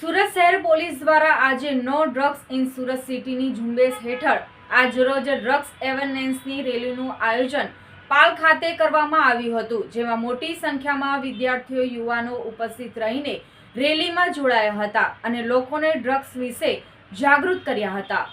સુરત શહેર પોલીસ દ્વારા આજે નો ડ્રગ્સ ઇન સુરત સિટીની ઝુંબેશ હેઠળ આજરોજ ડ્રગ્સ એવેરનેન્સની રેલીનું આયોજન પાલ ખાતે કરવામાં આવ્યું હતું, જેમાં મોટી સંખ્યામાં વિદ્યાર્થીઓ, યુવાનો ઉપસ્થિત રહીને રેલીમાં જોડાયા હતા અને લોકોને ડ્રગ્સ વિશે જાગૃત કર્યા હતા.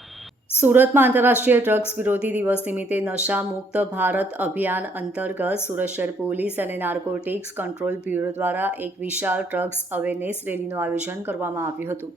સુરતમાં આંતરરાષ્ટ્રીય ડ્રગ્સ વિરોધી દિવસ નિમિત્તે નશા મુક્ત ભારત અભિયાન અંતર્ગત સુરત શહેર પોલીસ અને નાર્કોટિક્સ કંટ્રોલ બ્યુરો દ્વારા એક વિશાળ ડ્રગ્સ અવેરનેસ રેલીનું આયોજન કરવામાં આવ્યું હતું.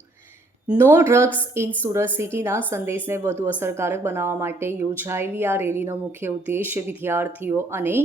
નો ડ્રગ્સ ઇન સુરત સિટીના સંદેશને વધુ અસરકારક બનાવવા માટે યોજાયેલી આ રેલીનો મુખ્ય ઉદ્દેશ્ય વિદ્યાર્થીઓ અને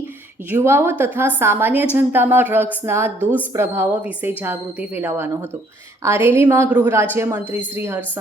યુવાઓ તથા સામાન્ય જનતામાં ડ્રગ્સના દુષ્પ્રભાવો વિશે જાગૃતિ ફેલાવવાનો હતો. આ રેલીમાં ગૃહ રાજ્યમંત્રી શ્રી હર્ષ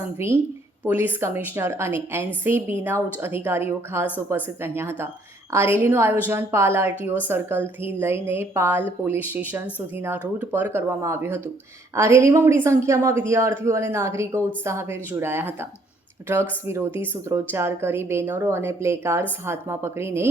પોલીસ કમિશનર અને એનસીબીના ઉચ્ચ અધિકારીઓ ખાસ ઉપસ્થિત રહ્યા હતા. આ રેલીનું આયોજન પાલ આરટીઓ સર્કલથી લઈને પાલ પોલીસ સ્ટેશન સુધીના રૂટ પર કરવામાં આવ્યું હતું. આ રેલીમાં મોટી સંખ્યામાં વિદ્યાર્થીઓ અને નાગરિકો ઉત્સાહભેર જોડાયા હતા. ડ્રગ્સ વિરોધી સૂત્રોચ્ચાર કરી બેનરો અને પ્લેકાર્ડ્સ હાથમાં પકડીને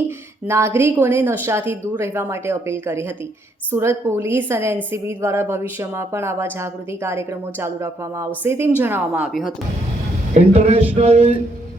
નાગરિકોને નશાથી દૂર રહેવા માટે અપીલ કરી હતી. સુરત પોલીસ અને એનસીબી દ્વારા ભવિષ્યમાં પણ આવા જાગૃતિ કાર્યક્રમો ચાલુ રાખવામાં આવશે તેમ જણાવવામાં આવ્યું હતું. ઇન્ટરનેશનલ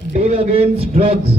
ડે અગેન્સ્ટ ડ્રગ્સ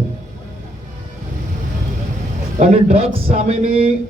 અને ડ્રગ્સ સામેની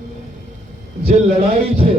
જે લડાઈ છે,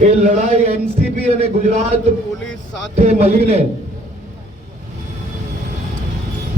એ લડાઈ એનસીબી અને ગુજરાત પોલીસ સાથે મળીને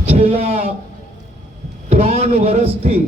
છેલ્લા ત્રણ વર્ષથી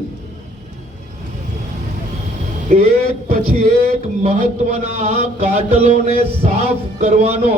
એક પછી એક મહત્વના કાટલોને સાફ કરવાનો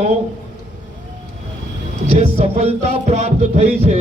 જે સફળતા પ્રાપ્ત થઈ છે,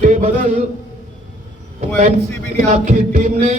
તે બદલ હું એનસીબીની આખી ટીમને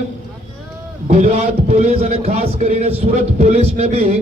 ગુજરાત પોલીસ અને ખાસ કરીને સુરત પોલીસને બી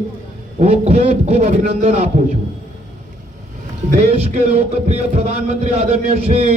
હું ખૂબ ખૂબ અભિનંદન આપું છું. દેશ કે લોકપ્રિય પ્રધાનમંત્રી આદરણીય શ્રી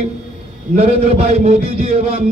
નરેન્દ્રભાઈ મોદીજી એવમ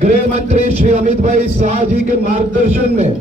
ગૃહમંત્રી શ્રી અમિતભાઈ શાહજી કે માર્ગદર્શન મેં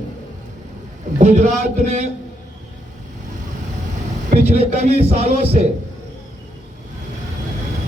ગુજરાત पिछले कई सालों से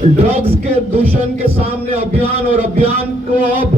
ड्रग्स के दूषण के सामने अभियान और अभियान को अब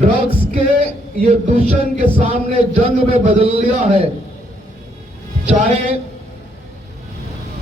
ड्रग्स के ये दूषण के सामने जंग में बदल लिया है। चाहे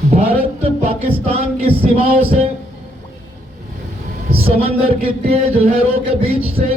भारत पाकिस्तान की सीमाओं से, समंदर की तेज लहरों के बीच से,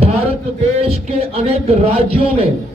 भारत देश के अनेक राज्यों में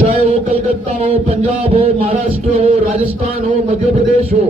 चाहे वो कलकत्ता हो, पंजाब हो, महाराष्ट्र हो, राजस्थान हो मध्य प्रदेश हो,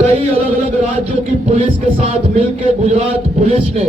कई अलग अलग राज्यों की पुलिस के साथ मिलकर गुजरात पुलिस ने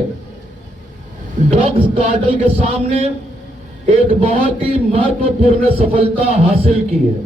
ड्रग्स कार्टल के सामने एक बहुत ही महत्वपूर्ण सफलता हासिल की है।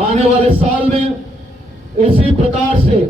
आने वाले साल में इसी प्रकार से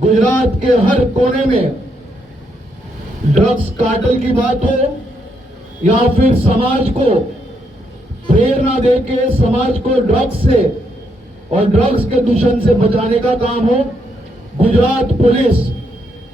गुजरात के हर कोने में ड्रग्स कार्टल की बात हो या फिर समाज को प्रेरणा देके समाज को ड्रग्स से और ड्रग्स के दूषण से बचाने का काम हो। गुजरात पुलिस,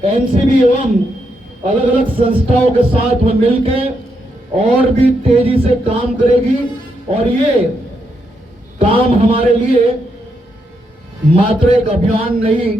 एनसीबी एवं अलग अलग संस्थाओं के साथ में मिलकर और भी तेज़ी से काम करेगी। और ये काम हमारे लिए मात्र एक अभियान नहीं,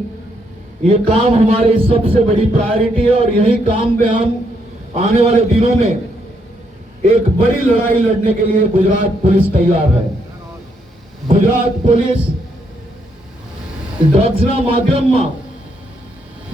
ये काम हमारी सबसे बड़ी प्रायोरिटी है। और यही काम में हम आने वाले दिनों में एक बड़ी लड़ाई लड़ने के लिए गुजरात पुलिस तैयार है ગુજરાત પોલીસ ડ્રગ્સના માધ્યમમાં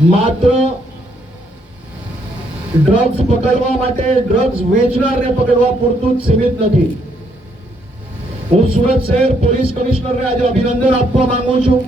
માત્ર ડ્રગ્સ પકડવા માટે ડ્રગ્સ વેચનારને પકડવા પૂરતું જ સીમિત નથી હું સુરત શહેર પોલીસ કમિશનરને આજે અભિનંદન આપવા માંગુ છું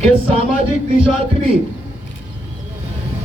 કે સામાજિક દિશાથી બી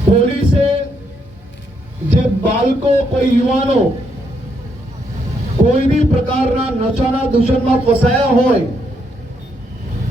પોલીસે જે બાળકો, કોઈ યુવાનો કોઈ બી પ્રકારના નશાના દૂષણમાં ફસાયા હોય,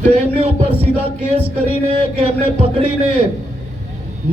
તો એમની ઉપર સીધા કેસ કરીને કે એમને પકડીને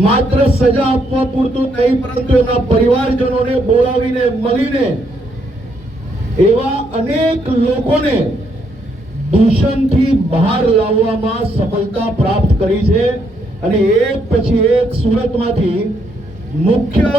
માત્ર સજા આપવા પૂરતું નહીં, પરંતુ એમના પરિવારજનોને બોલાવીને, મળીને એવા અનેક લોકોને દૂષણથી બહાર લાવવામાં સફળતા પ્રાપ્ત કરી છે. અને એક પછી એક સુરતમાંથી મુખ્ય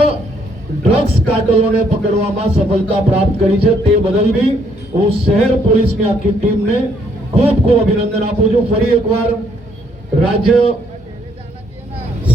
ડ્રગ્સ કાર્ટલોને પકડવામાં સફળતા પ્રાપ્ત કરી છે. તે બદલ બી હું શહેર પોલીસની આખી ટીમને ખૂબ ખૂબ અભિનંદન આપું છું. ફરી એકવાર રાજ્ય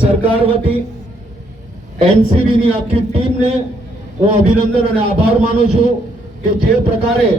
સરકાર વતી એનસીબીની આખી ટીમને હું અભિનંદન અને આભાર માનું છું કે જે પ્રકારે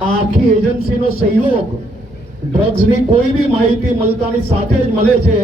આ આખી એજન્સીનો સહયોગ ડ્રગ્સની કોઈ બી માહિતી મળતાની સાથે જ મળે છે,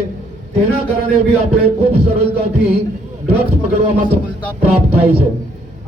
તેના કારણે બી આપણે ખૂબ સરળતાથી ડ્રગ્સ પકડવામાં સફળતા પ્રાપ્ત થાય છે.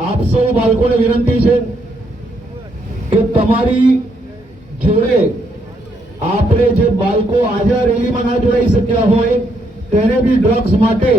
આપ સૌ બાળકોને વિનંતી છે કે તમારી જોડે આપણે જે બાળકો આજે રેલીમાં ના જોડાઈ શક્યા હોય, તેને બી ડ્રગ્સ માટે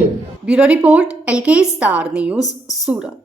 bureau report, LK star news, Surat.